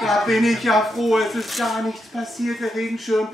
Da bin ich ja froh, es ist gar nichts passiert, der Regenschirm.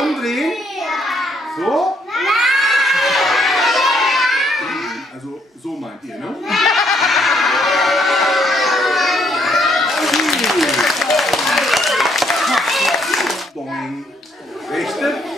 Umdrehen? So? Also so meint ihr, ne?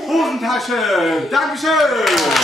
Hosentasche. Dankeschön.